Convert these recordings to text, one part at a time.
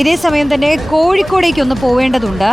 ഇതേ സമയം തന്നെ കോഴിക്കോടേക്ക് ഒന്ന് പോവേണ്ടതുണ്ട്.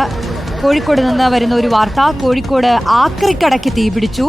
കോഴിക്കോട് നിന്ന് വരുന്ന ഒരു വാർത്ത കോഴിക്കോട് ആക്രിക്കടയ്ക്ക് തീപിടിച്ചു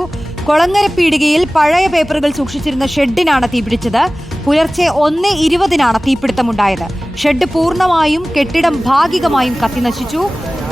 കൊളങ്ങര പീടികയിൽ പഴയ പേപ്പറുകൾ സൂക്ഷിച്ചിരുന്ന ഷെഡിനാണ് തീപിടിച്ചത് പുലർച്ചെ ഒന്ന് ഇരുപതിനാണ് തീപിടുത്തമുണ്ടായത്. ഷെഡ് പൂർണമായും കെട്ടിടം ഭാഗികമായും കത്തിനശിച്ചു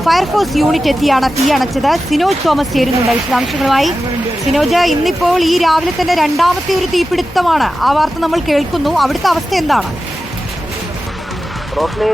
ഫയർഫോഴ്സ് യൂണിറ്റ് എത്തിയാണ് തീ അണച്ചത്. സിനോജ് തോമസ് ചേരുന്നുണ്ട് വിശദാംശങ്ങളുമായി. സിനോജ് ഇന്നിപ്പോൾ ഈ രാവിലെ തന്നെ രണ്ടാമത്തെ ഒരു തീപിടുത്തമാണ്. ആ വാർത്ത നമ്മൾ കേൾക്കുന്നു. അവിടുത്തെ അവസ്ഥ എന്താണ്? റോഷ്നി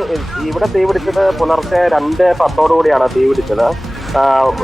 ഇവിടെ തീ പിടിച്ചത് പുലർച്ചെ രണ്ട് പത്തോടുകൂടിയാണ് തീ പിടിച്ചത്.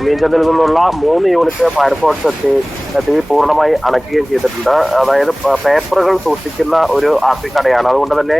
മീൻചന്തിൽ നിന്നുള്ള മൂന്ന് യൂണിറ്റ് ഫയർഫോഴ്സ് എത്തി തീ പൂർണമായി അണയ്ക്കുകയും ചെയ്തിട്ടുണ്ട്. അതായത് പേപ്പറുകൾ സൂക്ഷിക്കുന്ന ഒരു ആക്രിക്കടയാണ് അതുകൊണ്ട് തന്നെ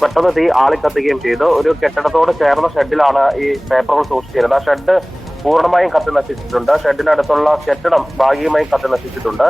പെട്ടെന്ന് തീ ആളിക്കത്തുകയും ചെയ്തു. ഒരു കെട്ടിടത്തോട് ചേർന്ന ഷെഡിലാണ് ഈ പേപ്പറുകൾ സൂക്ഷിച്ചിരുന്നത്. ആ ഷെഡ് പൂർണമായും കത്തി നശിച്ചിട്ടുണ്ട്. ഷെഡിനടുത്തുള്ള കെട്ടിടം ഭാഗികമായും കത്തി നശിച്ചിട്ടുണ്ട്.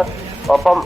ഒപ്പം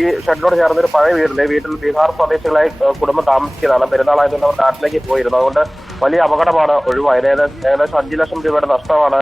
ഈ ഷെഡിനോട് ചേർന്ന ഒരു പഴയ വീടിന്റെ വീട്ടിൽ ബീഹാർ സ്വദേശികളായി കുടുംബം താമസിക്കുന്നതാണ്. പെരുന്നാളായതുകൊണ്ട് അവർ നാട്ടിലേക്ക് പോയിരുന്നു. അതുകൊണ്ട് വലിയ അപകടമാണ് ഒഴിവായത്. ഏകദേശം അഞ്ചു ലക്ഷം രൂപയുടെ നഷ്ടമാണ്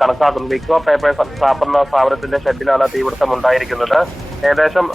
കണക്കാക്കുന്നത്. ഇക്കോ പേപ്പേഴ്സ് സ്ഥാപന സ്ഥാപനത്തിന്റെ ഷെഡിലാണ് തീപിടുത്തം ഉണ്ടായിരിക്കുന്നത്. ഏകദേശം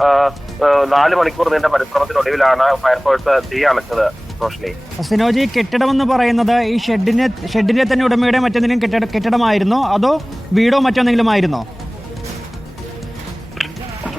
നാല് മണിക്കൂർ നീണ്ട പരിശ്രമത്തിനൊടുവിലാണ് ഫയർഫോഴ്സ് തീ അണച്ചത്. റോഷ്നി സിനോജി കെട്ടിടമെന്ന് പറയുന്നത് ഈ ഷെഡിനെ ഷെഡിന്റെ തന്നെ ഉടമയുടെ മറ്റെന്തെങ്കിലും കെട്ടിട കെട്ടിടമായിരുന്നോ? അതോ വീടോ മറ്റെന്തെങ്കിലും ആയിരുന്നോ?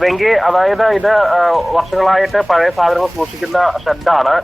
വെങ്കി അതായത് ഇത് വർഷങ്ങളായിട്ട് പഴയ സാധനങ്ങൾ സൂക്ഷിക്കുന്ന ഷെഡാണ്.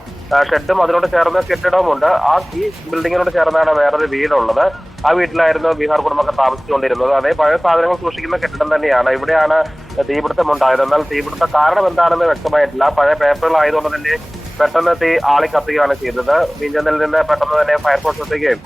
ഷെഡും അതിനോട് ചേർന്ന് കെട്ടിടവുമുണ്ട്. ആ ഈ ബിൽഡിങ്ങിനോട് ചേർന്നാണ് വേറൊരു വീടുള്ളത്. ആ വീട്ടിലായിരുന്നു ബീഹാർ കുടുംബമൊക്കെ താമസിച്ചുകൊണ്ടിരുന്നത്. അതേ പഴയ സാധനങ്ങൾ സൂക്ഷിക്കുന്ന കെട്ടിടം തന്നെയാണ്. ഇവിടെയാണ് തീപിടുത്തം ഉണ്ടായത് എന്നാൽ തീപിടുത്ത കാരണം എന്താണെന്ന് വ്യക്തമായിട്ടില്ല. പഴയ പേപ്പറുകൾ ആയതുകൊണ്ട് തന്നെ പെട്ടെന്ന് തീ ആളി കത്തുകയാണ് ചെയ്തത്. മീഞ്ചന്തലിൽ നിന്ന് പെട്ടെന്ന് തന്നെ ഫയർഫോഴ്സ് എത്തുകയും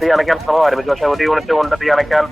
തീ അണയ്ക്കാൻ ശ്രമം ആരംഭിച്ചു. പക്ഷേ ഒരു യൂണിറ്റ് കൊണ്ട് തീ അണയ്ക്കാൻ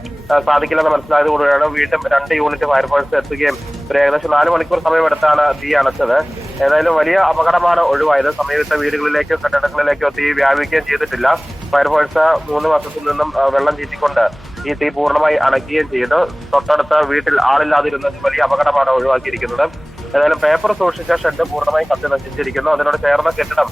സാധിക്കില്ലെന്ന് സാധിക്കില്ലെന്ന് മനസ്സിലായതുകൊണ്ടാണ് വീണ്ടും രണ്ട് യൂണിറ്റ് ഫയർഫോഴ്സ് എത്തുകയും ഒരു ഏകദേശം നാല് മണിക്കൂർ സമയമെടുത്താണ് തീ അണച്ചത്. ഏതായാലും വലിയ അപകടമാണ് ഒഴിവായത്. സമീപത്തെ വീടുകളിലേക്കോ കെട്ടിടങ്ങളിലേക്കോ തീ വ്യാപിക്കുകയും ചെയ്തിട്ടില്ല. ഫയർഫോഴ്സ് മൂന്ന് വർഷത്തിൽ നിന്നും വെള്ളം ചീറ്റിക്കൊണ്ട് ഈ തീ പൂർണമായി അണയ്ക്കുകയും ചെയ്തു. തൊട്ടടുത്ത വീട്ടിൽ ആളില്ലാതിരുന്നത് വലിയ അപകടമാണ് ഒഴിവാക്കിയിരിക്കുന്നത്. ഏതായാലും പേപ്പർ സൂക്ഷിച്ച ഷെഡ് പൂർണമായും കത്തി നശിച്ചിരിക്കുന്നു. അതിനോട് ചേർന്ന കെട്ടിടം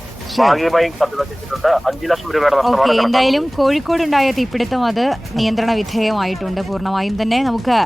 ഭാഗികമായും കത്തി നശിച്ചിട്ടുണ്ട്. അഞ്ചു ലക്ഷം രൂപയുടെ നഷ്ടമാണ് എന്തായാലും എന്തായാലും കോഴിക്കോടുണ്ടായ തീപിടുത്തം അത് നിയന്ത്രണ വിധേയമായിട്ടുണ്ട്. പൂർണമായും തന്നെ നമുക്ക്